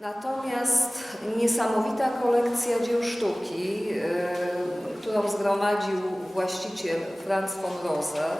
Natomiast niesamowita kolekcja dzieł sztuki, y, którą zgromadził właściciel Franz von Rose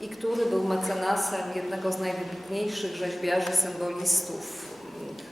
i który był mecenasem jednego z najwybitniejszych rzeźbiarzy, symbolistów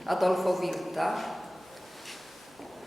Adolfo Wilta,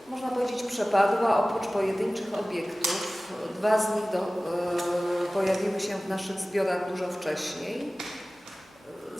można powiedzieć przepadła oprócz pojedynczych obiektów. Dwa z nich do, y, pojawiły się w naszych zbiorach dużo wcześniej.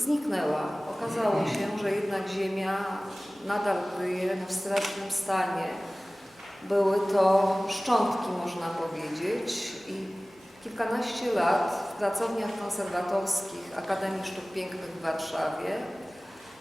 Zniknęła. Okazało się, że jednak ziemia nadal kryje w strasznym stanie. Były to szczątki, można powiedzieć, i kilkanaście lat w pracowniach konserwatorskich Akademii Sztuk Pięknych w Warszawie,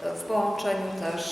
w połączeniu też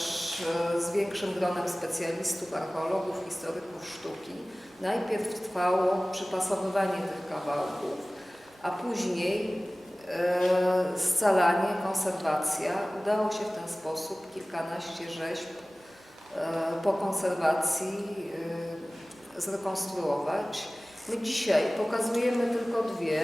e, z większym gronem specjalistów, archeologów, historyków sztuki, najpierw trwało przypasowywanie tych kawałków, a później scalanie, konserwacja. Udało się w ten sposób kilkanaście rzeźb e, po konserwacji e, zrekonstruować. My dzisiaj pokazujemy tylko dwie.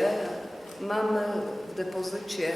Mamy w depozycie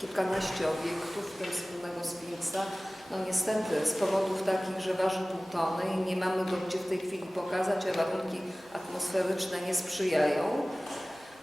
kilkanaście obiektów, w tym wspólnego Sfinksa. No niestety z powodów takich, że waży pół tony i nie mamy go gdzie w tej chwili pokazać, a warunki atmosferyczne nie sprzyjają.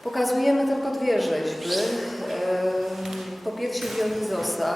Pokazujemy tylko dwie rzeźby. Po piersi Dionizosa,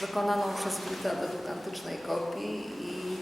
wykonaną przez Wita według antycznej kopii i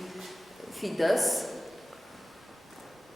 Fides.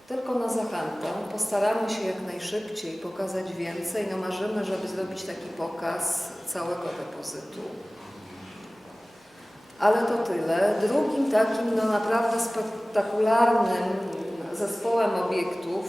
Tylko na zachętę. Postaramy się jak najszybciej pokazać więcej. No marzymy, żeby zrobić taki pokaz całego depozytu. Ale to tyle. Drugim takim no naprawdę spektakularnym zespołem obiektów,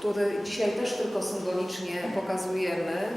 który dzisiaj też tylko symbolicznie pokazujemy,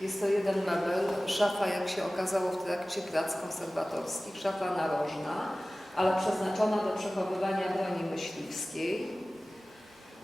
jest to jeden mebel, szafa jak się okazało w trakcie prac konserwatorskich, szafa narożna, ale przeznaczona do przechowywania broni myśliwskiej.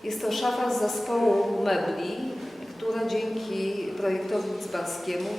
Jest to szafa z zespołu mebli, która dzięki projektowi Lidzbarskiemu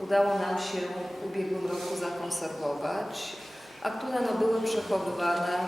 udało nam się w ubiegłym roku zakonserwować, a które no, były przechowywane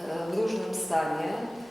e, w różnym stanie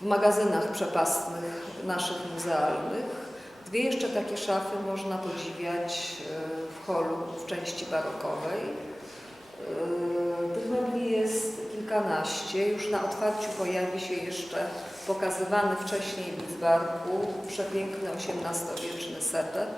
w magazynach przepastnych naszych muzealnych. Dwie jeszcze takie szafy można podziwiać e, w holu w części barokowej. E, Tych mebli jest kilkanaście. Już na otwarciu pojawi się jeszcze pokazywany wcześniej w Lidzbarku przepiękny XVIII-wieczny sepet.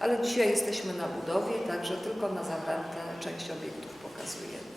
Ale dzisiaj jesteśmy na budowie, także tylko na zachętę część obiektów pokazujemy.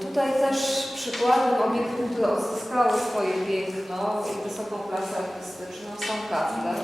Tutaj też przykładem obiektów, które odzyskały swoje piękno i wysoką klasę artystyczną są kafle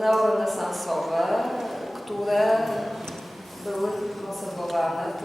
neorenesansowe, które były konserwowane w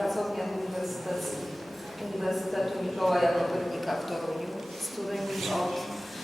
uniwersyteckich Uniwersytetu Mikołaja Kopernika w Toruniu, z którymi od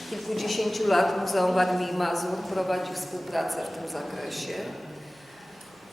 kilkudziesięciu lat Muzeum Warmii i Mazur prowadzi współpracę w tym zakresie.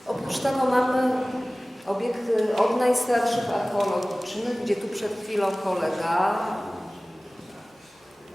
Oprócz tego mamy obiekty od najstarszych archeologicznych, gdzie tu przed chwilą kolega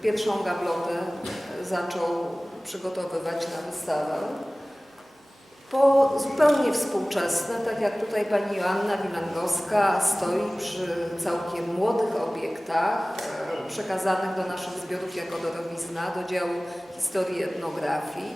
pierwszą gablotę zaczął przygotowywać na wystawę. Po zupełnie współczesne, tak jak tutaj pani Joanna Wilangowska stoi przy całkiem młodych obiektach przekazanych do naszych zbiorów jako darowizna do działu historii etnografii.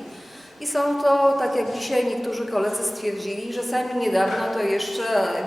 I są to, tak jak dzisiaj niektórzy koledzy stwierdzili, że sami niedawno to jeszcze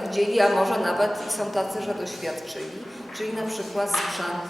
widzieli, a może nawet są tacy, że doświadczyli, czyli na przykład sprzęt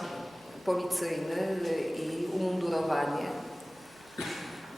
policyjny i umundurowanie.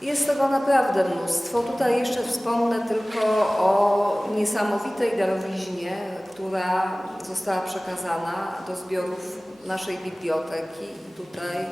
Jest tego naprawdę mnóstwo. Tutaj jeszcze wspomnę tylko o niesamowitej darowiźnie, która została przekazana do zbiorów naszej biblioteki. Tutaj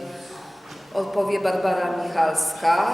odpowie Barbara Michalska.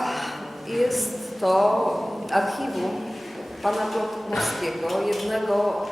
Jest to archiwum pana Plotnowskiego, jednego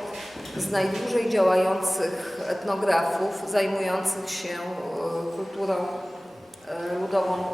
z najdłużej działających etnografów zajmujących się e, kulturą e, ludową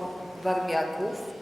Warmiaków.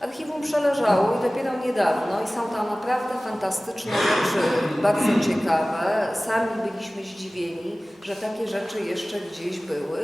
Archiwum przeleżało i dopiero niedawno i są tam naprawdę fantastyczne rzeczy, bardzo ciekawe. Sami byliśmy zdziwieni, że takie rzeczy jeszcze gdzieś były,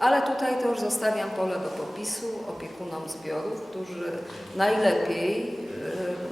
ale tutaj to już zostawiam pole do popisu opiekunom zbiorów, którzy najlepiej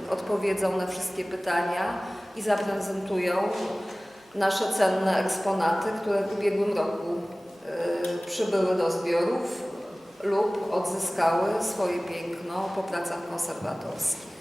y, odpowiedzą na wszystkie pytania i zaprezentują nasze cenne eksponaty, które w ubiegłym roku y, przybyły do zbiorów lub odzyskały swoje piękno po pracach konserwatorskich.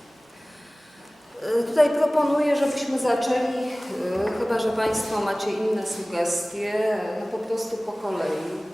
Y, Tutaj proponuję, żebyśmy zaczęli, y, chyba że Państwo macie inne sugestie, no po prostu po kolei.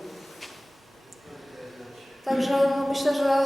Także no myślę, że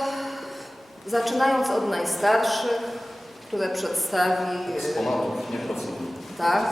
zaczynając od najstarszych, które przedstawi y, Eksponatów, nie pracowników. Tak.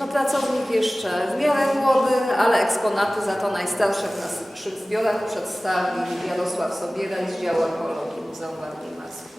No pracownik jeszcze w miarę młody, ale eksponaty za to najstarsze w naszych zbiorach przedstawi Jarosław Sobiera z działu ekologii Muzeum Warmii Mazur.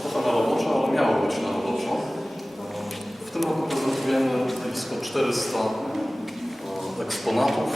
Trochę na roboczo, ale miało być na roboczo. W tym roku prezentujemy blisko 400 e, eksponatów.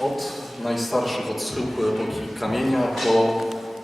Od najstarszych, od schyłku epoki kamienia po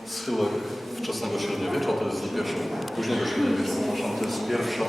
schyłek wczesnego średniowiecza, to jest pierwsza, późnego średniowiecza, to jest pierwsza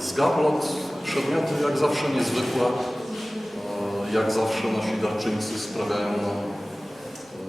z gablot. Przedmioty jak zawsze niezwykłe, e, jak zawsze nasi darczyńcy sprawiają nam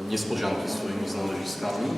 e, niespodzianki swoimi znaleziskami.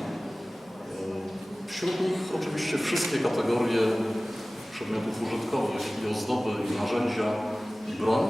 Wśród nich oczywiście wszystkie kategorie przedmiotów użytkowych i ozdoby, i narzędzia, i broń.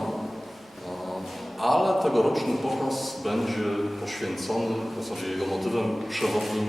Ale tegoroczny pokaz będzie poświęcony, w zasadzie jego motywem przewodnim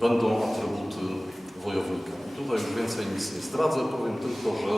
będą atrybuty wojownika. Tutaj już więcej nic nie zdradzę, powiem tylko, że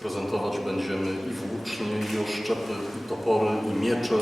prezentować będziemy i włócznie, i oszczepy, i topory, i miecze,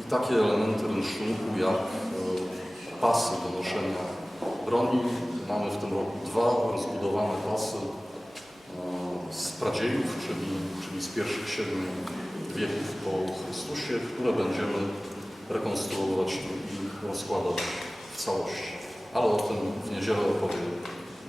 i takie elementy rynsztunku jak e, pasy do noszenia broni. Mamy w tym roku dwa rozbudowane pasy e, z pradziejów, czyli, czyli z pierwszych siedmiu wieków po Chrystusie, które będziemy rekonstruować i rozkładać w całości. Ale o tym w niedzielę opowie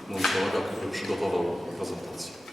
mój kolega, który przygotował prezentację.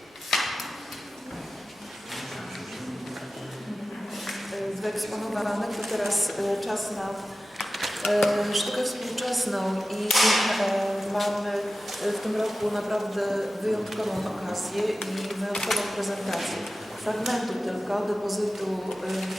wyeksponowane, to teraz e, czas na e, sztukę współczesną i e, mamy w tym roku naprawdę wyjątkową okazję i wyjątkową prezentację. Fragmentu tylko depozytu,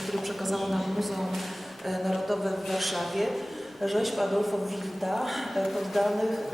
który przekazało nam Muzeum Narodowe w Warszawie, rzeźb Adolfo Wilda, poddanych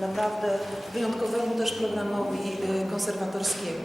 naprawdę wyjątkowemu też programowi konserwatorskiemu.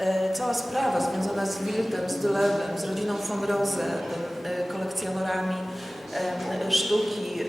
E, Cała sprawa związana z Wildem, z Dylewem, z rodziną von Rose, e, kolekcjonerami e, sztuki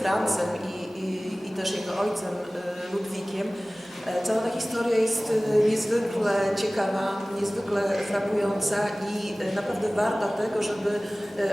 Francem i, i, i też jego ojcem Ludwikiem. Cała ta historia jest niezwykle ciekawa, niezwykle frapująca i naprawdę warta tego, żeby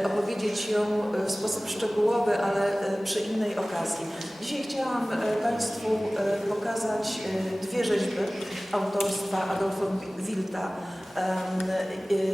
opowiedzieć ją w sposób szczegółowy, ale przy innej okazji. Dzisiaj chciałam Państwu pokazać dwie rzeźby autorstwa Adolfo Wilta.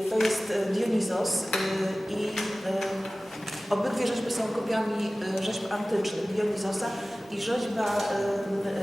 To jest Dionizos i Obydwie rzeźby są kopiami e, rzeźb antycznych Dionizosa i rzeźba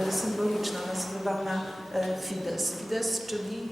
e, symboliczna nazywana e, Fides. Fides, czyli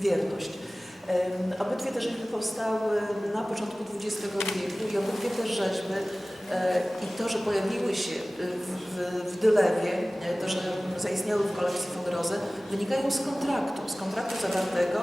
wierność. Obydwie te rzeźby powstały na początku XX wieku i obydwie te rzeźby i to, że pojawiły się w, w, Dylewie, to, że zaistniały w kolekcji von Rose, wynikają z kontraktu, z kontraktu zawartego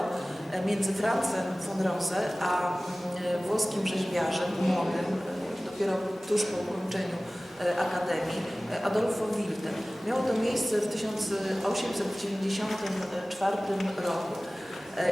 między Francem von Rose a mm, włoskim rzeźbiarzem młodym, dopiero tuż po ukończeniu Akademii, Adolfo Wildem. Miało to miejsce w 1894 roku.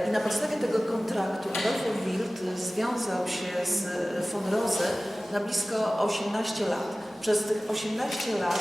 I na podstawie tego kontraktu Adolfo Wild związał się z von Rose na blisko 18 lat. Przez tych 18 lat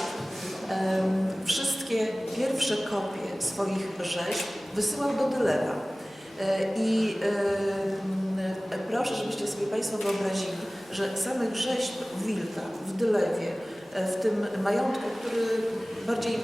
em, wszystkie pierwsze kopie swoich rzeźb wysyłał do Dylewa. E, I em, proszę, żebyście sobie Państwo wyobrazili, że samych rzeźb Wilda w Dylewie, e, w tym majątku, który bardziej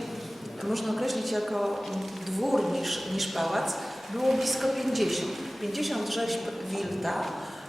można określić jako dwór niż, niż pałac, było blisko 50. 50 rzeźb Wilda,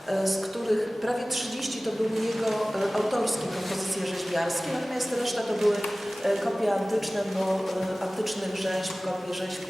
e, z których prawie 30 to były jego e, autorskie kompozycje rzeźbiarskie, natomiast reszta to były e, kopie antyczne, bo antycznych rzeźb, kopie rzeźb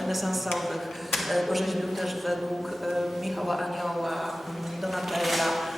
renesansowych, porzeźbił też według Michała Anioła, Donatella.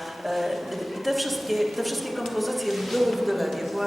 I te wszystkie, te wszystkie kompozycje były w Dylewie. Była,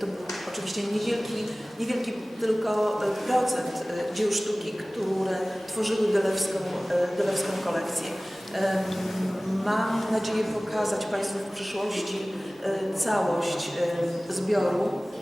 to był oczywiście niewielki, niewielki tylko procent dzieł sztuki, które tworzyły dylewską, dylewską kolekcję. Mam nadzieję pokazać Państwu w przyszłości całość zbioru e,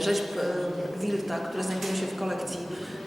rzeźb e, Wilta, które znajdują się w kolekcji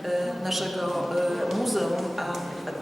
e, naszego e, muzeum, a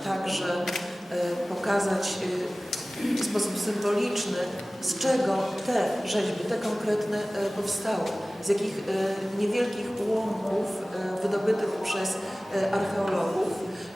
także e, pokazać e, w sposób symboliczny, z czego te rzeźby, te konkretne e, powstały, z jakich e, niewielkich ułomków e, wydobytych przez e, archeologów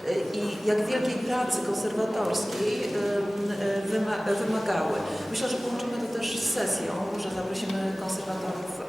e, i jak wielkiej pracy konserwatorskiej e, e, wyma- wymagały. Myślę, że połączymy to też z sesją, że zaprosimy konserwatorów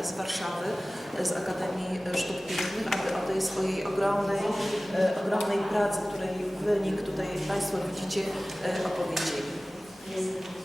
e, z Warszawy, z Akademii Sztuk Pięknych, aby o tej swojej ogromnej, e, ogromnej pracy, której wynik tutaj Państwo widzicie, e, opowiedzieli.